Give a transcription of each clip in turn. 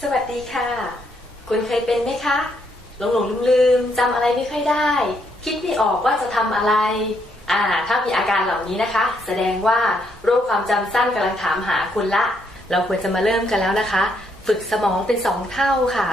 สวัสดีค่ะ คุณเคยเป็นไหมคะหลงหลงลืมลืมจำอะไรไม่ค่อยได้ คิดไม่ออกว่าจะทำอะไรอ่าถ้ามีอาการเหล่านี้นะคะ แสดงว่าโรคความจำสั้นกำลังถามหาคุณละ เราควรจะมาเริ่มกันแล้วนะคะ ฝึกสมองเป็นสองเท่าค่ะ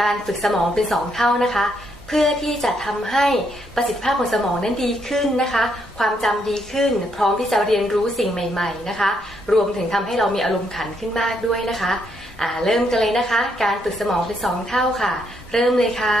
การฝึกสมองเป็นสองเท่านะคะ เพื่อที่จะทำให้ประสิทธิภาพของสมองนั้นดีขึ้นนะคะ ความจำดีขึ้น พร้อมที่จะเรียนรู้สิ่งใหม่ ๆนะคะ รวมถึงทำให้เรามีอารมณ์ขันขึ้นมากด้วยนะคะ อ่าเริ่มกันเลยนะคะ การฝึกสมองเป็นสองเท่าค่ะ เริ่มเลยค่ะ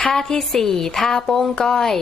ท่าที่สี่ท่าโป้งก้อย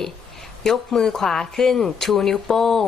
ยกมือขวาขึ้น ชูนิ้วโป้ง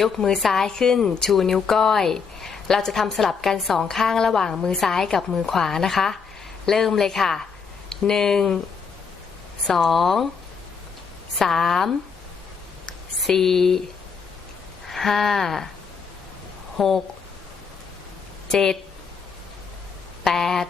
ยกมือซ้ายขึ้น ชูนิ้วก้อย เราจะทำสลับกันสองข้างระหว่างมือซ้ายกับมือขวานะคะ เริ่มเลยค่ะหนึ่งสองสามสี่ห้าหก เจ็ดแปด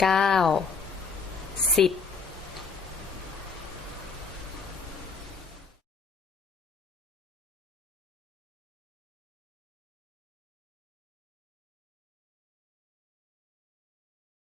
เก้าสิบ